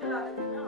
就到这边了。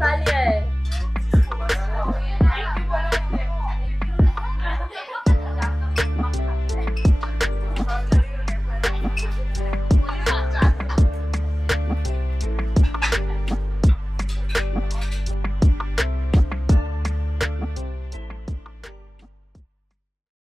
value.